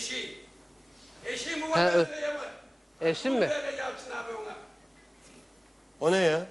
Eşi. Eşi öyle yapar. Eşin mi? Böyle yapsın abi ona. O ne ya?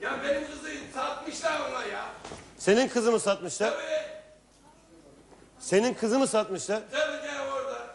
Ya benim kızı satmışlar ona ya. Senin kızı mı satmışlar? Tabii. Senin kızı mı satmışlar? Tabii gel orada.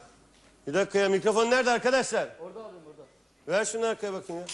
Bir dakika ya mikrofon nerede arkadaşlar? Orada abi burada. Ver şunu arkaya bakayım ya.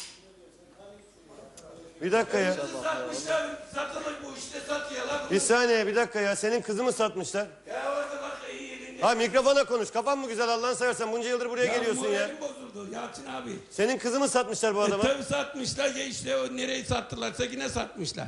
Bir dakika ya. Kızı satmışlar. Satılık bu işte satıyorlar. Bir saniye bir dakika ya. Senin kızı mı satmışlar? Ya orada bak iyi elinde. Ha mikrofona konuş. Kafan mı güzel Allah'ını seversen bunca yıldır buraya geliyorsun ya. moralim bozuldu Yalçın abi. Senin kızı mı satmışlar bu E, adama? tabii satmışlar ya işte o nereyi sattılarsa yine satmışlar.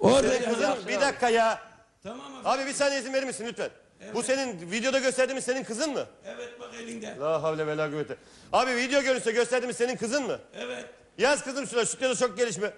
Orada Senin kızın bir dakika ya. Tamam abi. Abi bir saniye izin verir misin lütfen? Bu senin videoda gösterdiğimiz senin kızın mı? Evet bak elinde. La havle ve la kuvvete. Abi video görüntüsü gösterdiğimiz senin kızın mı? Evet. Yaz kızım şuna stüdyoda çok gelişme.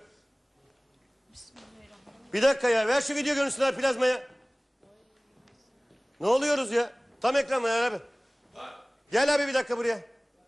Bir dakika ya ver şu video görüntüsünü abi plazmaya. Ne oluyoruz ya? Tam ekran var abi. Gel abi bir dakika buraya.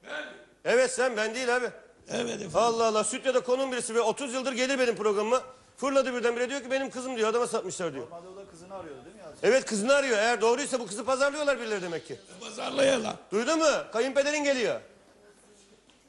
Ben. Evet sen ben değil abi. Evet efendim. Allah Allah stüdyoda konum birisi ve 30 yıldır gelir benim programıma. Fırladı birdenbire diyor ki benim kızım diyor adama satmışlar diyor. Normalde o da kızını arıyordu değil mi ya? Evet kızını arıyor. Eğer doğruysa bu kızı pazarlıyorlar birileri demek ki. Pazarlayalım. Duydun mu? Kayınpederin geliyor.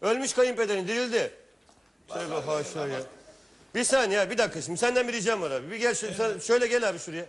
Ölmüş kayınpederin dirildi. Şöyle haşa ya. Bir saniye bir dakika şimdi senden bir ricam var abi. Bir gel sen- şöyle gel abi şuraya.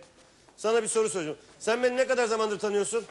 Sana bir soru soracağım. Sen beni ne kadar zamandır tanıyorsun?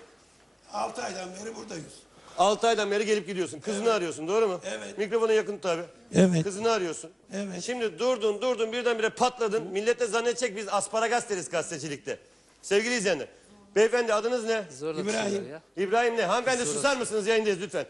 6 aydan beri buradayız. 6 aydan beri gelip gidiyorsun. Kızını arıyorsun doğru mu? Evet. Mikrofona yakın tut abi. Evet. Kızını arıyorsun. Evet. Şimdi durdun durdun birdenbire patladın. Millet de zannedecek biz asparagas deriz gazetecilikte. Sevgili izleyenler. Beyefendi adınız ne? Zorla İbrahim. tutuyorlar ya. İbrahim ne? Hanımefendi susar mısınız yayındayız lütfen.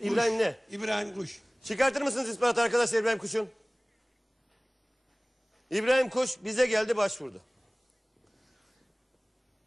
İbrahim ne? İbrahim Kuş. Çıkartır mısınız ispatı arkadaşlar İbrahim Kuş'un? İbrahim Kuş bize geldi başvurdu.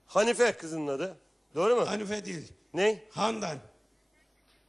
Hanife kızının adı. Doğru mu? Hanife değil. Ne? Handan.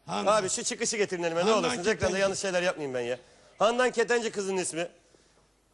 Handan. Abi şu çıkışı getirin elime ne Handan olursunuz. Ekranda Ketenci. yanlış şeyler yapmayayım ben ya. Handan Ketenci kızının ismi.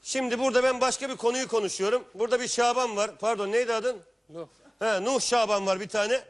Şimdi burada ben başka bir konuyu konuşuyorum. Burada bir Şaban var. Pardon neydi adın? Nuh. He, Nuh Şaban var bir tane.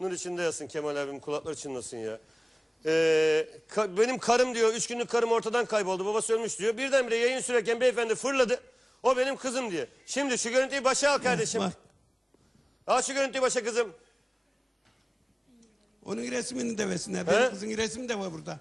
Nur içinde yazsın Kemal abim kulakları çınlasın ya. Ee, ka- benim karım diyor üç günlük karım ortadan kayboldu babası ölmüş diyor. Birdenbire yayın sürerken beyefendi fırladı. O benim kızım diye. Şimdi şu görüntüyü başa al kardeşim. Bak. Al şu görüntüyü başa kızım. Onun resmini de versinler. He? Benim kızın resmi de var burada.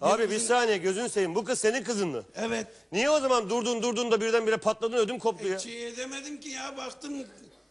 Abi bir saniye gözünü seveyim bu kız senin kızın mı? Evet. Niye o zaman durdun durdun da birdenbire patladın ödüm koptu ya? Şey edemedim ki ya baktım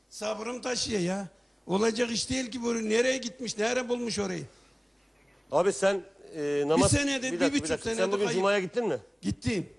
sabrım taşıyor ya. Olacak iş değil ki bu nereye gitmiş, nereye bulmuş orayı. Abi sen e, namaz... senedir, bir buçuk Sen senedir bugün kayıp. Cuma'ya gittin mi? Gittim.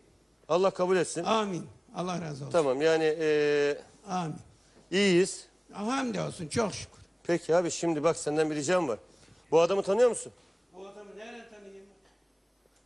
Allah kabul etsin. Amin. Allah razı olsun. Tamam yani e, Amin. iyiyiz. Hamdolsun çok şükür. Peki abi şimdi bak senden bir ricam var. Bu adamı tanıyor musun? Bu adamı nereden tanıyayım?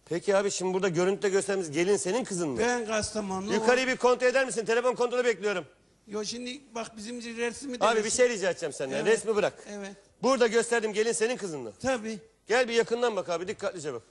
Peki abi şimdi burada görüntüde gösterdiğimiz gelin senin kızın mı? Ben Kastamonlu. Yukarıyı bir kontrol eder misin? Telefon kontrolü bekliyorum. Yo şimdi bak bizim resmi de Abi bir şey rica edeceğim senden. Evet. Resmi bırak. Evet. Burada gösterdiğim gelin senin kızın mı? Tabii. Gel bir yakından bak abi dikkatlice bak.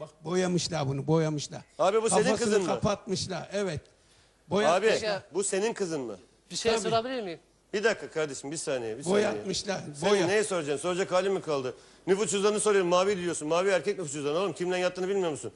Bak boyamışlar bunu boyamışlar. Abi bu senin Kafasını kızın mı? kapatmışlar. Evet. Abi Boyatmışlar. bu senin kızın mı? Bir şey Tabii. sorabilir miyim? Bir dakika kardeşim bir saniye. Bir saniye. Boyatmışlar. Sen Boya. neye soracaksın? Soracak halin mi kaldı? Nüfus cüzdanını soruyorum. Mavi diyorsun. Mavi erkek nüfus cüzdanı. Oğlum kimden yattığını bilmiyor musun?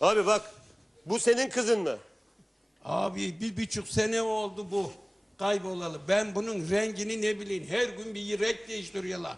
Abi bak. Bu senin kızın mı? Abi bir buçuk sene oldu bu kaybolalı. Ben bunun rengini ne bileyim her gün bir renk değiştiriyorlar.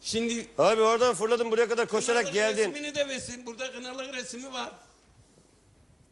Şimdi Abi oradan fırladın buraya kadar koşarak kınalık geldin. resmini de versin. Burada kınalık resmi var.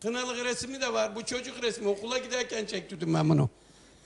Kınalık resmi de var. Bu çocuk resmi. Okula giderken çektirdim ben bunu.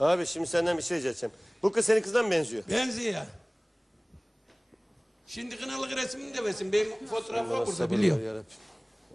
Abi şimdi senden bir şey rica edeceğim. Bu kız senin kızdan mı benziyor? Benziyor. Şimdi kınalık resmini de versin. Benim fotoğraf var burada biliyor. yarabbim.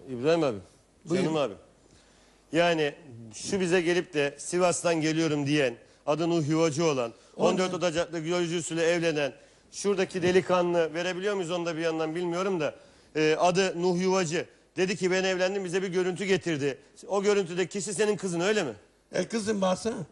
İbrahim abi. Buyurun. Canım abi. Yani şu bize gelip de Sivas'tan geliyorum diyen, adı Nuh Yuvacı olan, 14 Ocak'ta Gölcüsü'yle evlenen, şuradaki delikanlı verebiliyor muyuz onu da bir yandan bilmiyorum da, e, adı Nuh Yuvacı. Dedi ki ben evlendim bize bir görüntü getirdi. O görüntüdeki kişi senin kızın öyle mi? El kızım baksana.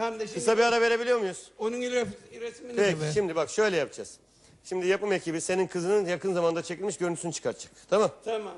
Hem de şimdi Kısa bir ara verebiliyor muyuz? onun ile resmini Peki de ver. şimdi bak şöyle yapacağız. Şimdi yapım ekibi senin kızının yakın zamanda çekilmiş görüntüsünü çıkartacak. Tamam. Tamam.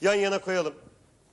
Yan yana koyalım.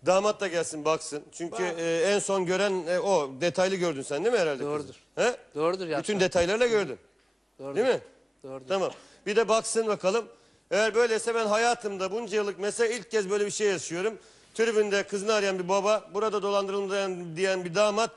Damat da gelsin baksın. Çünkü Bak. e, en son gören e, o. Detaylı gördün sen değil mi herhalde? Doğrudur. He? Doğrudur ya. Bütün detaylarla gördün. Doğrudur. Değil mi? Doğrudur. Tamam. Bir de baksın bakalım. Eğer böyleyse ben hayatımda bunca yıllık mesela ilk kez böyle bir şey yaşıyorum. Tribünde kızını arayan bir baba, burada dolandırıldım diyen, diyen bir damat.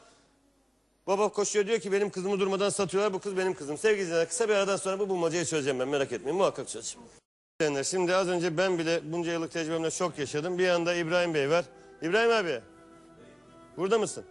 Baba koşuyor diyor ki benim kızımı durmadan satıyorlar. Bu kız benim kızım. Sevgili kısa bir aradan sonra bu bulmacayı çözeceğim ben merak etmeyin. Muhakkak çözeceğim. İzleyenler, Şimdi az önce ben bile bunca yıllık tecrübemle şok yaşadım. Bir yanda İbrahim Bey var. İbrahim abi. Burada mısın?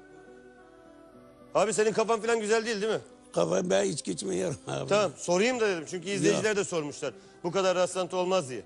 Abi senin kafan falan güzel değil değil mi? Kafa ben hiç geçmiyorum abi. Tamam sorayım da dedim. Çünkü izleyiciler de sormuşlar. Bu kadar rastlantı olmaz diye.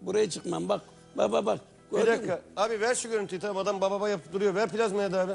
Buraya çıkmam bak. Baba bak. Bir Gördün dakika. mü? Abi ver şu görüntüyü tamam adam baba baba yapıp duruyor. Ver plazmaya da abi.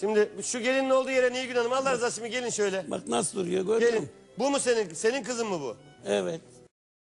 Şimdi şu gelinin olduğu yere Nilgün Hanım Allah razı olsun gelin şöyle. Bak nasıl duruyor gördün mü? Gelin. Bu mu senin? Senin kızın mı bu? Evet.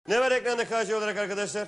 Ne var ekranda KC olarak arkadaşlar?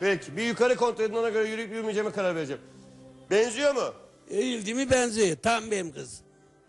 Peki bir yukarı kontrol edin ona göre yürüyüp yürümeyeceğime karar vereceğim. Benziyor mu? Eğildi mi benziyor. Tam benim kız.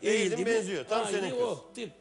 Eğildi mi benziyor, tam senin kız. o tip.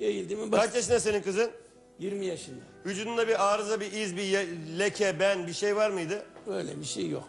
Eğildi mi bak. Kaç yaşında senin kızın? 20 yaşında. Vücudunda bir arıza, bir iz, bir ye- leke, ben bir şey var mıydı? Öyle bir şey yok.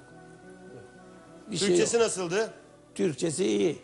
Bir şey Türkçesi yok. nasıldı? Türkçesi iyi.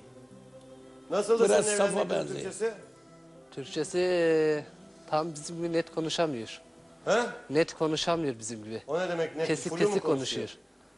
Nasıldı Biraz senin safa evlendiklerin benziyor. Türkçesi? Türkçesi tam bizim gibi net konuşamıyor. Ha? Net konuşamıyor bizim gibi. O ne demek? Ne? Kesik mu kesik konuşuyor.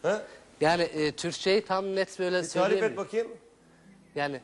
Ha? Yani e, Türkçeyi tam net böyle Bir tarif et bakayım. Yani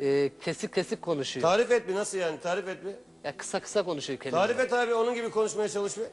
e, kesik kesik konuşuyor. Tarif et bir nasıl yani? Tarif et bir. ya kısa kısa konuşuyor kelime. Tarif et abi onun gibi konuşmaya çalış bir.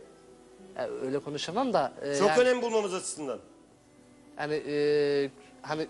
Ya öyle konuşamam da. e, Çok yani, önemli bulmamız açısından. Yani e, hani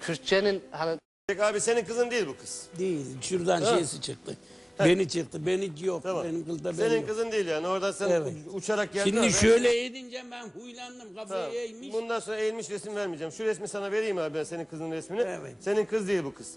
Kürtçenin hani Peki abi senin kızın değil bu kız. Değil. Şuradan Ha. şeysi çıktı. Beni çıktı. Beni yok. Tamam. Benim kızda ben Senin yok. kızın değil yani. Oradan sen Evet. uçarak geldin. Şimdi abi. şöyle eğilince ben huylandım. Kafayı Tamam. eğmiş. Bundan sonra eğilmiş resim vermeyeceğim. Şu resmi sana vereyim abi ben senin kızın resmini. Evet. Senin kız değil bu kız.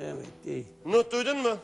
Evet değil. Not duydun mu?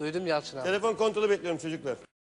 duydum Yalçın abi. Telefon kontrolü bekliyorum çocuklar.